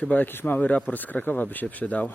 Chyba jakiś mały raport z Krakowa by się przydał.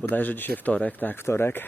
Bodajże dzisiaj wtorek, tak, wtorek.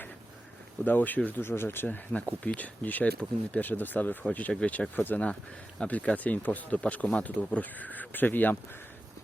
Udało się już dużo rzeczy nakupić. Dzisiaj powinny pierwsze dostawy wchodzić. Jak wiecie, jak wchodzę na aplikację Impostu do paczkomatu, to po prostu przewijam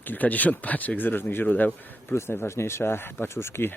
kilkadziesiąt paczek z różnych źródeł. Plus najważniejsze paczuszki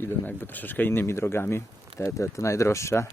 idą jakby troszeczkę innymi drogami. Te, te, te najdroższe.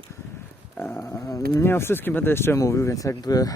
Nie o wszystkim będę jeszcze mówił, więc jakby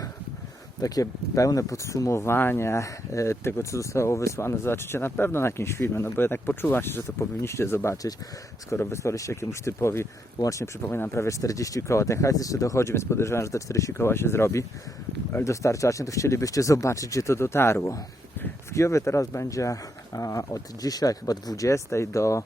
takie pełne podsumowanie e, tego, co zostało wysłane, zobaczycie na pewno na jakimś filmie, no bo jednak poczułam się, że to powinniście zobaczyć, skoro wysłaliście jakiemuś typowi, łącznie przypominam prawie 40 koła. Ten hajs jeszcze dochodzi, więc podejrzewam, że te 40 koła się zrobi. Ale dostarczacie, to chcielibyście zobaczyć, gdzie to dotarło. W Kijowie teraz będzie od dzisiaj chyba 20 do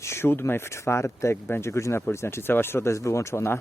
7 w czwartek będzie godzina policyjna, czyli cała środa jest wyłączona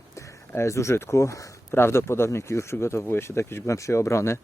e, z użytku. Prawdopodobnie Kijów przygotowuje się do jakiejś głębszej obrony.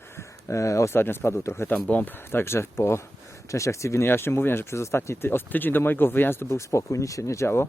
E, Ostatnio spadło trochę tam bomb, także po częściach cywilnych. Ja właśnie mówiłem, że przez ostatni ty tydzień do mojego wyjazdu był spokój, nic się nie działo.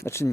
Znaczy,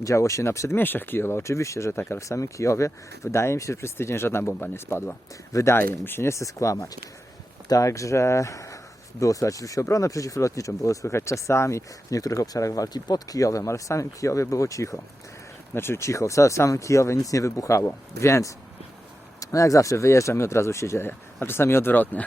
działo się na przedmieściach Kijowa, oczywiście, że tak, ale w samym Kijowie wydaje mi się, że przez tydzień żadna bomba nie spadła. Wydaje mi się, nie chcę skłamać. Także było słychać oczywiście obronę przeciwlotniczą, było słychać czasami w niektórych obszarach walki pod Kijowem, ale w samym Kijowie było cicho. Znaczy cicho, w sa- w samym Kijowie nic nie wybuchało. Więc, no jak zawsze, wyjeżdżam i od razu się dzieje. A czasami odwrotnie.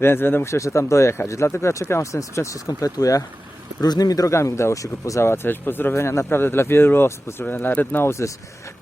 Więc będę musiał jeszcze tam dojechać. Dlatego ja czekam, aż ten sprzęt się skompletuje. Różnymi drogami udało się go pozałatwiać. Pozdrowienia naprawdę dla wielu osób. Pozdrowienia dla Red Noses,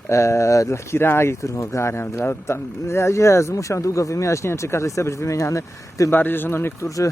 e, dla Kiragi, którą ogarniam. Dla, tam, ja, Jezu, musiałem długo wymieniać. Nie wiem, czy każdy chce być wymieniany. Tym bardziej, że no niektórzy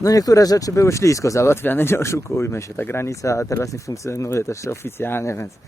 no niektóre rzeczy były ślisko załatwiane, nie oszukujmy się. Ta granica teraz nie funkcjonuje też oficjalnie, więc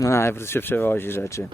no, po prostu się przewozi rzeczy.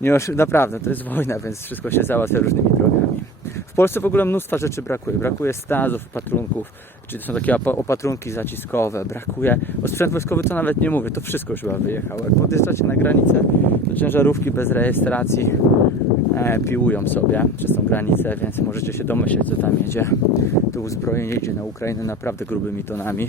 Nie oszu- naprawdę, to jest wojna, więc wszystko się załatwia różnymi drogami. W Polsce w ogóle mnóstwa rzeczy brakuje. Brakuje stazów, opatrunków, czyli to są takie opa- opatrunki zaciskowe. Brakuje, o sprzęt wojskowy to nawet nie mówię, to wszystko już chyba wyjechało. Jak podjeżdżacie na granicę, to ciężarówki bez rejestracji piłują sobie przez tą granicę, więc możecie się domyśleć, co tam jedzie. To uzbrojenie idzie na Ukrainę naprawdę grubymi tonami.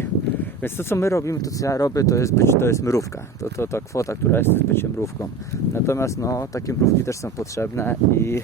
Więc to, co my robimy, to, co ja robię, to jest, być, to jest mrówka. To, to ta kwota, która jest, jest bycie mrówką. Natomiast no, takie mrówki też są potrzebne i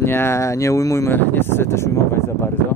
nie, nie ujmujmy, nie chcę też ujmować za bardzo,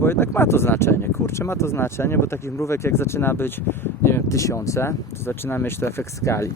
bo jednak ma to znaczenie, kurczę, ma to znaczenie, bo takich mrówek jak zaczyna być, nie wiem, tysiące, to zaczyna mieć to efekt skali,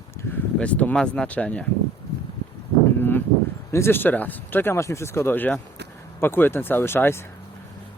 więc to ma znaczenie. Więc jeszcze raz, czekam aż mi wszystko dojdzie, pakuję ten cały szajs,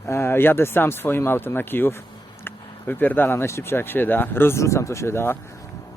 e, jadę sam swoim autem na Kijów, wypierdalam najszybciej jak się da, rozrzucam co się da.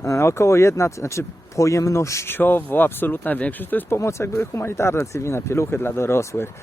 E, około jedna, znaczy pojemnościowo absolutna większość to jest pomoc jakby humanitarna, cywilna, pieluchy dla dorosłych.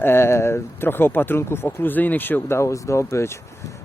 E, trochę opatrunków okluzyjnych się udało zdobyć.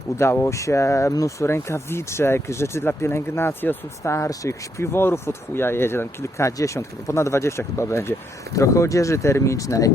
Udało się mnóstwo rękawiczek, rzeczy dla pielęgnacji osób starszych, śpiworów od chuja jedzie, tam kilkadziesiąt, chyba ponad 20 chyba będzie. Trochę odzieży termicznej.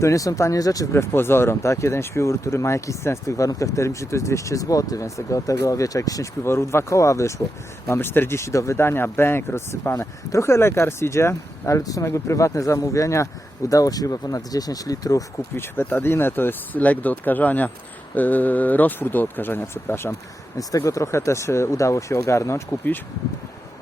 To nie są tanie rzeczy wbrew pozorom, tak? Jeden śpiwór, który ma jakiś sens w tych warunkach termicznych to jest 200 zł, więc tego, tego wiecie, jak 10 śpiworów, dwa koła wyszło. Mamy 40 do wydania, bęk rozsypane. Trochę lekarstw idzie, ale to są jakby prywatne zamówienia. Udało się chyba ponad 10 litrów kupić betadinę, to jest lek do odkażania, yy, do odkażania, przepraszam. Więc tego trochę też yy, udało się ogarnąć, kupić.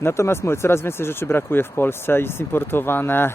Natomiast mówię, coraz więcej rzeczy brakuje w Polsce, jest importowane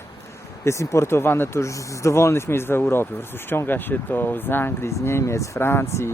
jest importowane to już z dowolnych miejsc w Europie. Po prostu ściąga się to z Anglii, z Niemiec, Francji,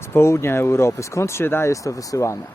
z południa Europy. Skąd się da, jest to wysyłane.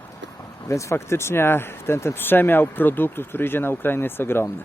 Więc faktycznie ten, ten przemiał produktów, który idzie na Ukrainę jest ogromny.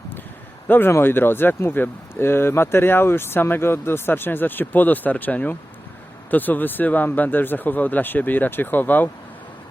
Dobrze moi drodzy, jak mówię, yy, materiały już z samego dostarczenia, zobaczcie po dostarczeniu. To co wysyłam będę już zachował dla siebie i raczej chował.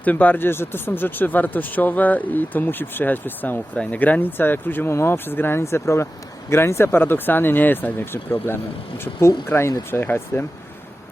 Tym bardziej, że to są rzeczy wartościowe i to musi przejechać przez całą Ukrainę. Granica, jak ludzie mówią, o przez granicę problem. Granica paradoksalnie nie jest największym problemem. Muszę pół Ukrainy przejechać z tym.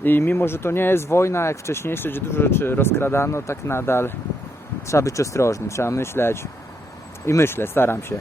I mimo, że to nie jest wojna jak wcześniejsze, gdzie dużo rzeczy rozkradano, tak nadal trzeba być ostrożnym, trzeba myśleć. I myślę, staram się.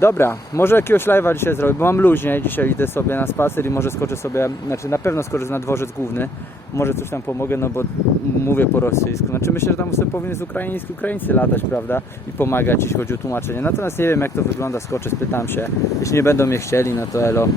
Dobra, może jakiegoś live'a dzisiaj zrobię, bo mam luźniej. Dzisiaj idę sobie na spacer i może skoczę sobie, znaczy na pewno skoczę na dworzec główny. Może coś tam pomogę, no bo mówię po rosyjsku. Znaczy myślę, że tam sobie powinien z ukraiński Ukraińcy latać, prawda? I pomagać, jeśli chodzi o tłumaczenie. Natomiast nie wiem jak to wygląda, skoczę, spytam się. Jeśli nie będą mnie chcieli, no to elo,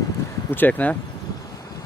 ucieknę.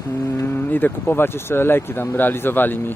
Mm, idę kupować jeszcze leki, tam realizowali mi.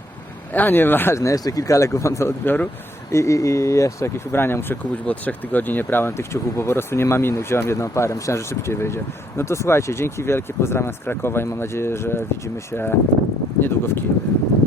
A nieważne, jeszcze kilka leków mam do odbioru. I, i, I jeszcze jakieś ubrania muszę kupić, bo trzech tygodni nie prałem tych ciuchów, bo po prostu nie mam innych. Wziąłem jedną parę, myślałem, że szybciej wyjdzie. No to słuchajcie, dzięki wielkie, pozdrawiam z Krakowa i mam nadzieję, że widzimy się niedługo w Kijowie.